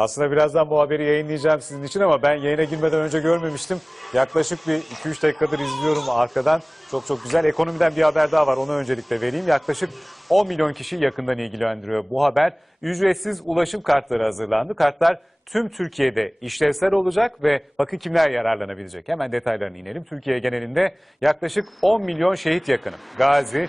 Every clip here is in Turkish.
Aslında birazdan bu haberi yayınlayacağım sizin için ama ben yayına girmeden önce görmemiştim. Yaklaşık bir 2-3 dakikadır izliyorum arkadan. Çok çok güzel. Ekonomiden bir haber daha var. Onu öncelikle vereyim. Yaklaşık 10 milyon kişi yakından ilgilendiriyor bu haber. Ücretsiz ulaşım kartları hazırlandı. Kartlar tüm Türkiye'de işlevsel olacak ve bakın kimler yararlanabilecek. Hemen detaylarına inelim. Türkiye genelinde yaklaşık 10 milyon şehit yakını, gazi,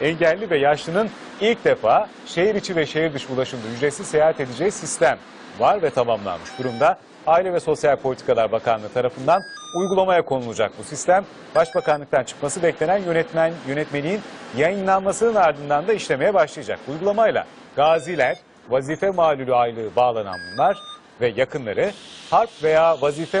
engelli ve yaşlının ilk defa şehir içi ve şehir dışı ulaşımda ücretsiz seyahat edeceği sistem var ve tamamlanmış durumda. Aile ve Sosyal Politikalar Bakanlığı tarafından uygulamaya konulacak bu sistem. Başbakanlıktan çıkması beklenen yönetmen yönetmeliğin yayınlanmasının ardından da işlemeye başlayacak. Uygulamayla gaziler, vazife malulü aylığı bağlananlar ve yakınları, harp veya vazife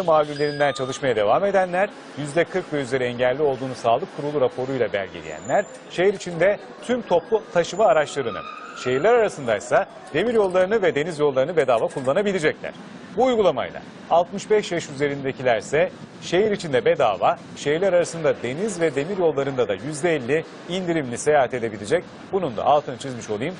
malullerinden çalışmaya devam edenler, %40 ve üzeri engelli olduğunu sağlık kurulu raporuyla belgeleyenler, şehir içinde tüm toplu taşıma araçlarını, şehirler arasındaysa demir yollarını ve deniz yollarını bedava kullanabilecekler. Bu uygulamayla 65 yaş üzerindekilerse şehir içinde bedava, şehirler arasında deniz ve demir yollarında da %50 indirimli seyahat edebilecek. Bunun da altını çizmiş olayım.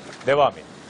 Devam edin.